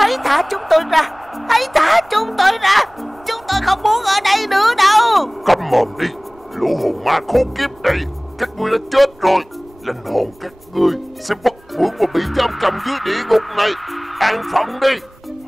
Hãy thả chúng tôi ra. Hãy thả chúng tôi ra. Chúng tôi không muốn ở đây nữa đâu. Câm mồm đi. Lũ hồn ma khốn kiếp này Các ngươi đã chết rồi. Linh hồn các ngươi sẽ vất vưởng và bị giam cầm dưới địa ngục này. An phận đi.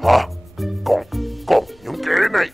Hả? Còn Còn những kẻ này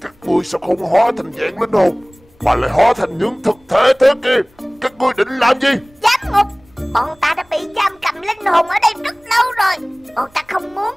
Các ngươi sao không hóa thành dạng linh hồn Mà lại hóa thành những thực thể thế kia? Các ngươi định làm gì? Giám ngục. Bọn ta đã bị giam cầm linh hồn ở đây rất lâu rồi. Bọn ta không muốn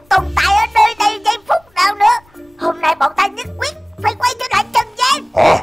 nay bọn ta nhất quyết phải quay trở lại trần gian. Hả?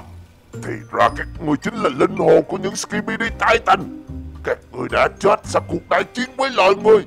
Thì ra các ngươi chính là linh hồn của những Skibidi Titan Các ngươi đã chết sau cuộc đại chiến với loài người.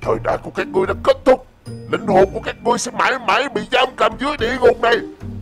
Thời đại của các ngươi đã kết thúc. Linh hồn của các ngươi sẽ mãi mãi bị giam cầm dưới địa ngục này.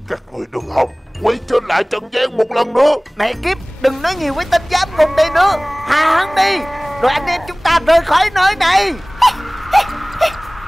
Các ngươi đừng hòng quay trở lại trần gian một lần nữa. Mẹ kiếp đừng nói nhiều với tên giám ngục đây nữa. Hà hắn đi Rồi anh em chúng ta rời khỏi nơi này.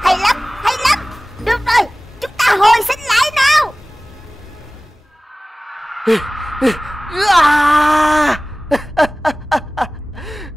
Hay lắm, hay lắm. Được rồi, chúng ta hồi sinh à!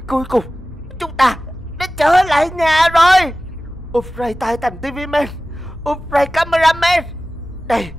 Cuối cùng Chúng ta đã trở lại nhà rồi. Upray Titan TV Man Upray Cameraman Đây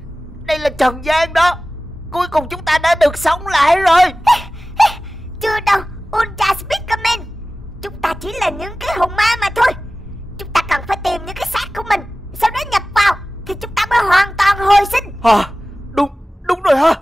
Đây là Trần gian đó. Cuối cùng chúng ta đã được sống lại rồi. Chưa đâu, Ultra Speakerman Chúng ta chỉ là những cái hồn ma mà thôi. Chúng ta cần phải tìm những cái xác của mình. Sau đó nhập vào Thì chúng ta mới hoàn toàn hồi sinh. À, Đúng, đúng rồi ha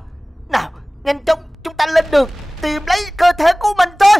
nhanh chóng chúng ta lên đường Tìm lấy cơ thể của mình thôi.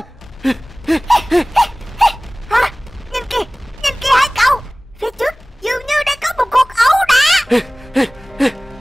Hả? Nhìn kìa, nhìn kìa hai cậu. Phía trước dường như đang có một cuộc ấu đả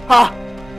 à,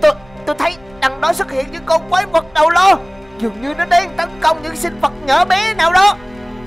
tôi, tôi thấy đằng đó xuất hiện những con quái vật đầu lo. Dường như nó đang tấn công những sinh vật nhỏ bé nào đó.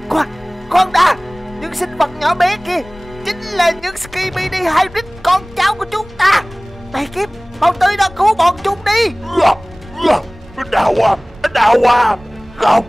Khoan, khoan đã. Những sinh vật nhỏ bé kia Chính là những Skibidi Hybrid con cháu của chúng ta. Mày kiếp, mau tới đó cứu bọn chúng đi Dạ, dạ, Đào à, đào à Không,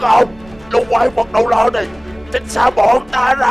không Lũ quái vật đầu lò này. Tránh xa bọn ta ra?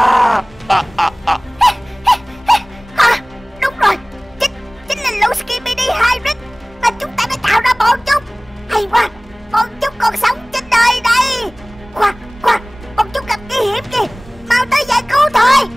À, à, à. Hả? Đúng rồi. Chính, chính là lũ Skibidi Hybrid. Mà chúng ta đã tạo ra bọn chúng. Hay quá Bọn chúng còn sống trên đời đây Khoan, khoan Bọn chúng gặp nguy hiểm kìa. Mau tới giải cứu thôi.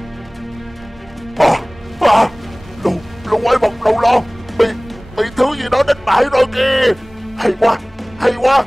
À, à, lũ, lũ quái vật đầu lò Bị, bị thứ gì đó đánh bại rồi kìa Hay quá, hay quá.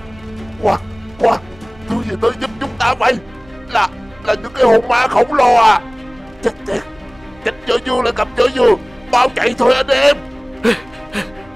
Quá, quá. Thứ gì tới giúp chúng ta vậy? Là, là những cái hồn ma khổng lồ à. Chết tiệt. Cánh chở dương là cầm chở dương Bao chạy thôi anh em.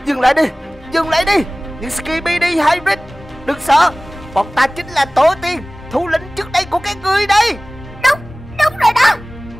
Dừng lại đi, dừng lại đi. Những Skibidi Hybrid. Đừng sợ, bọn ta chính là tổ tiên Thủ lĩnh trước đây của các ngươi đây. Đúng, đúng rồi đó.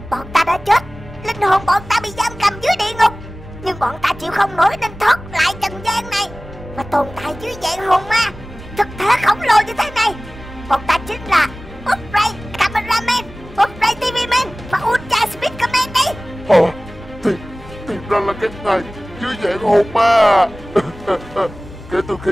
Bọn ta đã chết. Linh hồn bọn ta bị giam cầm dưới địa ngục. Nhưng bọn ta chịu không nổi nên thoát lại trần gian này Và tồn tại dưới dạng hồn ma Thực thể khổng lồ như thế này. Bọn ta chính là Upray Cameraman Upray TV Man Và Ultra Speakerman đấy. Ờ, thì, thì ra là các ngài dưới dạng hồn ma. Kể từ khi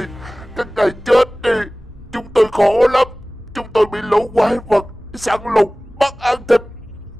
các ngài chết đi Chúng tôi khổ lắm. Chúng tôi bị lũ quái vật săn lùng bắt ăn thịt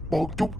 Bọn chúng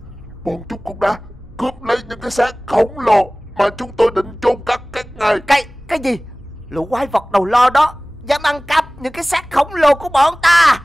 Bọn chúng cũng đã cướp lấy những cái xác khổng lồ Mà chúng tôi định chôn cất các ngài Cái, cái gì Lũ quái vật đầu lo đó. Dám ăn cắp những cái xác khổng lồ của bọn ta.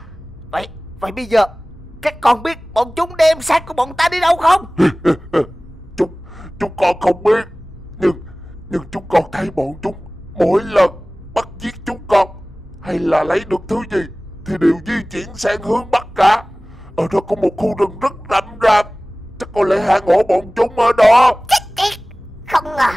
Vậy, vậy bây giờ Các con biết bọn chúng đem xác của bọn ta đi đâu không? Chúng Chúng con không biết. Nhưng Nhưng chúng con thấy bọn chúng Mỗi lần bắt giết chúng con Hay là lấy được thứ gì Thì đều di chuyển sang hướng Bắc cả. Ở đó có một khu rừng rất rậm rạp. Chắc có lẽ hạ ngộ bọn chúng ở đó. Chết tiệt! Không ngờ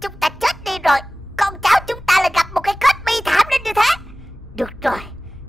Chúng ta chết đi rồi. Con cháu Được rồi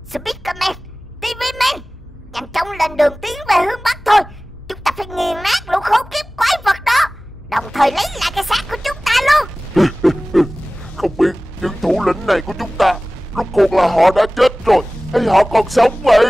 Speakerman TV Man Nhanh chóng lên đường tiến về hướng Bắc thôi. Chúng ta phải nghiền nát lũ khốn kiếp quái vật đó Đồng thời lấy lại cái xác của chúng ta luôn. Không biết những thủ lĩnh này của chúng ta Rốt cuộc là họ đã chết rồi Hay họ còn sống vậy?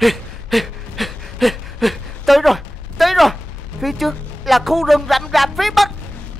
Tới rồi, tới rồi. Phía trước là khu rừng rậm rạp phía bắc.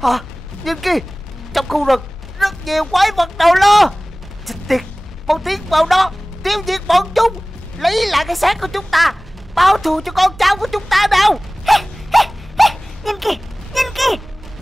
Hả, nhìn kìa Trong khu rừng rất nhiều quái vật đầu lo. Chết tiệt Mau tiến vào đó Tiêu diệt bọn chúng. Lấy lại cái xác của chúng ta Bao thù cho con cháu của chúng ta đâu Nhìn kìa Nhìn kìa.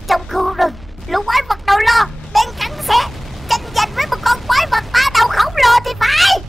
Trong khu rừng Lũ quái vật đầu lo Đang cắn xé Tranh giành với một con quái vật ba đầu khổng lồ thì phải.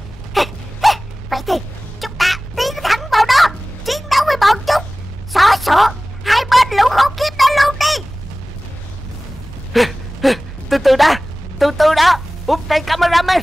Vậy thì Chúng ta tiến thẳng vào đó Chiến đấu với bọn chúng. Xóa sổ Hai bên lũ khốn kiếp đó luôn đi. Từ từ đã Từ từ đã. Úp tay cameraman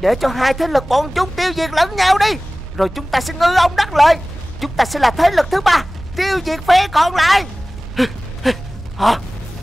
để cho hai thế lực bọn chúng tiêu diệt lẫn nhau đi rồi chúng ta sẽ ngư ông đắc lợi chúng ta sẽ là thế lực thứ ba tiêu diệt phe còn lại hả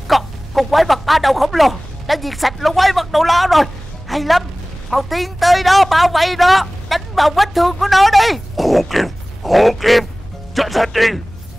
con con quái vật ba đầu khổng lồ đã diệt sạch lũ quái vật đầu lo rồi hay lắm mau tiến tới đó bảo vệ đó, đánh vào vết thương của nó đi Hồ Kim, Hồ Kim, chết hết đi.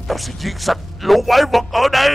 Tao sẽ giết sạch lũ quái vật ở đây.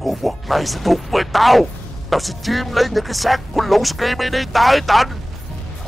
Khu vực này sẽ thuộc về tao. Tao sẽ chiếm lấy những cái xác của lũ Skibidi tái tành.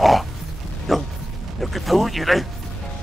À, nhưng, những cái thứ gì đây?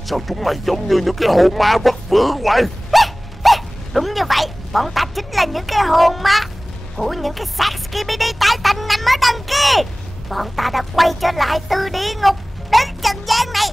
Sao chúng mày giống như những cái hồn ma bất vượng vậy? Đúng như vậy, bọn ta chính là những cái hồn ma của những cái xác Skibidi tái tanh nằm ở đằng kia. Bọn ta đã quay trở lại từ địa ngục đến trần gian này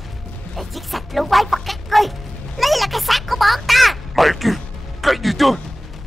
để giết sạch lũ quái vật các ngươi. Lấy là cái xác của bọn ta. Mày kia, cái gì chứ?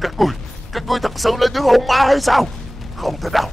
Các ngươi, các ngươi thật sự là những hồn ma hay sao? Không thể nào,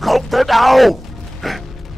không thể nào.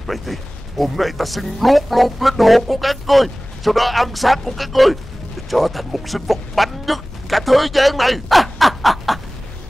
Vậy thì hôm nay ta xin nuốt luôn linh hồn của các ngươi, sau đó ăn xác của các ngươi để trở thành một sinh vật mạnh nhất cả thế gian này.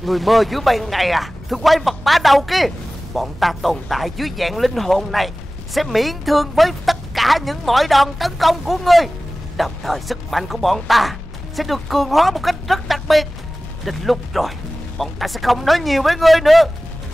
Người mơ dưới ban ngày à Thứ quái vật bá đầu kia. Bọn ta tồn tại dưới dạng linh hồn này Sẽ miễn thương với tất cả những mọi đòn tấn công của ngươi. Đồng thời sức mạnh của bọn ta Sẽ được cường hóa một cách rất đặc biệt. Đến lúc rồi Bọn ta sẽ không nói nhiều với ngươi nữa.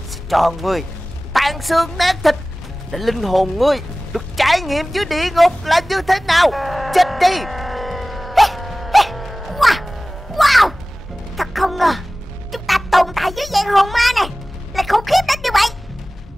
Sẽ cho ngươi tan xương nát thịt để linh hồn ngươi Được trải nghiệm dưới địa ngục là như thế nào? Chết đi! Wow, wow Thật không ngờ Chúng ta tồn tại dưới dạng hồn ma này Lại khủng khiếp đến như vậy.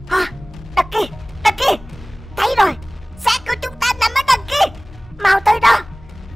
Hả, đằng kia, đằng kia. Thấy rồi, xác của chúng ta nằm ở đằng kia. Mau tới đó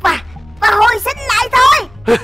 Và, và hồi sinh lại thôi.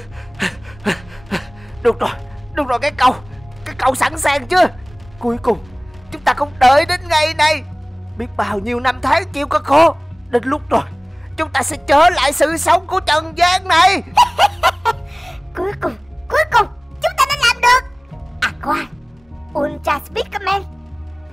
Được rồi, được rồi cái cầu Cái cầu sẵn sàng chưa? Cuối cùng Chúng ta không đợi đến ngày này Biết bao nhiêu năm tháng chịu cực khổ Đến lúc rồi Chúng ta sẽ trở lại sự sống của trần gian này. Cuối cùng, cuối cùng Chúng ta đã làm được. À khoan Ultra Speakerman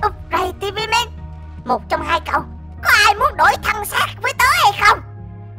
Upgrade TV Man Một trong hai cậu Có ai muốn đổi thân xác với tớ hay không?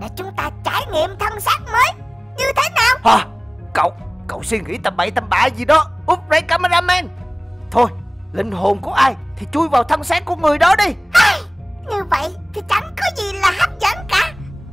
Để chúng ta trải nghiệm thân xác mới Như thế nào? Hả? Cậu Cậu suy nghĩ tầm bậy tầm bạ gì đó Upgrade cameraman. Thôi Linh hồn của ai Thì chui vào thân xác của người đó đi. Như vậy thì chẳng có gì là hấp dẫn cả.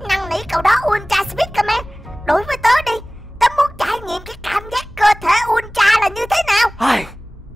Năn nỉ cậu đó Ultra Speakerman Đối với tớ đi. Tớ muốn trải nghiệm cái cảm giác cơ thể Ultra là như thế nào. Ai,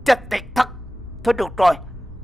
Chết tiệt thật. Thôi được rồi.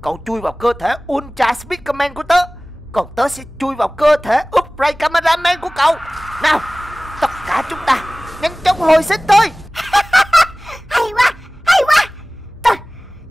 Cậu chui vào cơ thể Ultra Speakerman của tớ. Còn tớ sẽ chui vào cơ thể Upgrade Cameraman của cậu. Nào Tất cả chúng ta Nhanh chóng hồi sinh thôi Hay quá, hay quá Tôi,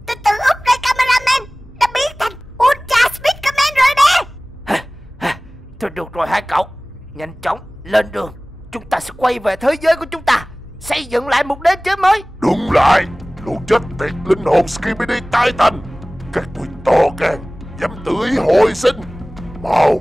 tôi từ Upgrade Cameraman Đã biến thành Ultra Speakerman rồi nè Thôi được rồi hai cậu? Nhanh chóng lên đường. Chúng ta sẽ quay về thế giới của chúng ta Xây dựng lại một đế chế mới. Đúng lại, lũ chết tiệt linh hồn Skibidi Titan. Các ngươi to gan, dám tự ý hồi sinh. Mau,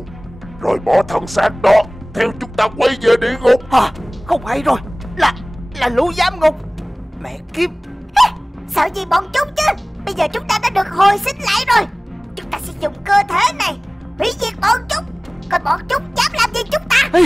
rồi bỏ thân xác đó, theo chúng ta quay về địa ngục. Hả Không hay rồi. Là là lũ giám ngục. Mẹ kiếp. Sợ gì bọn chúng chứ? Bây giờ chúng ta đã được hồi sinh lại rồi. Chúng ta sẽ dùng cơ thể này Hủy diệt bọn chúng Còn bọn chúng dám làm gì chúng ta Ê,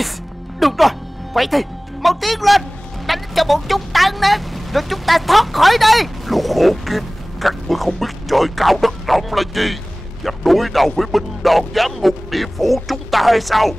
Được rồi Vậy thì mau tiến lên Đánh cho bọn chúng tan nát Rồi chúng ta thoát khỏi đây Lũ khổ kiếp, các ngươi không biết trời cao đất rộng là gì. Dám đối đầu với binh đoàn giám ngục địa phủ chúng ta hay sao?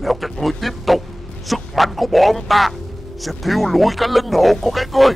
Nếu các ngươi tiếp tục, sức mạnh của bọn ta sẽ thiêu lụi cả linh hồn của các ngươi.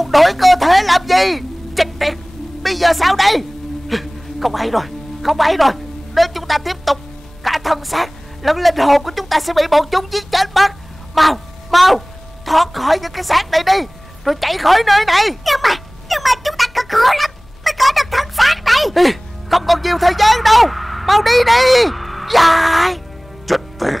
Không hay rồi Không hay rồi. Nếu chúng ta tiếp tục Cả thân xác lẫn linh hồn của chúng ta sẽ bị bọn chúng giết chết mất. Mau Mau Thoát khỏi những cái xác này đi Rồi chạy khỏi nơi này. Nhưng mà, nhưng mà chúng ta cực khổ lắm Mới có được thân xác này. Ê, Không còn nhiều thời gian đâu Mau đi đi. Dài. Chết tiệt,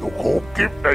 lũ khổ kiếp này.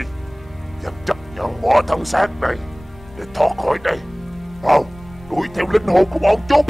Dám chấp nhận bỏ thân xác này để thoát khỏi đây. Mau, đuổi theo linh hồn của bọn chúng.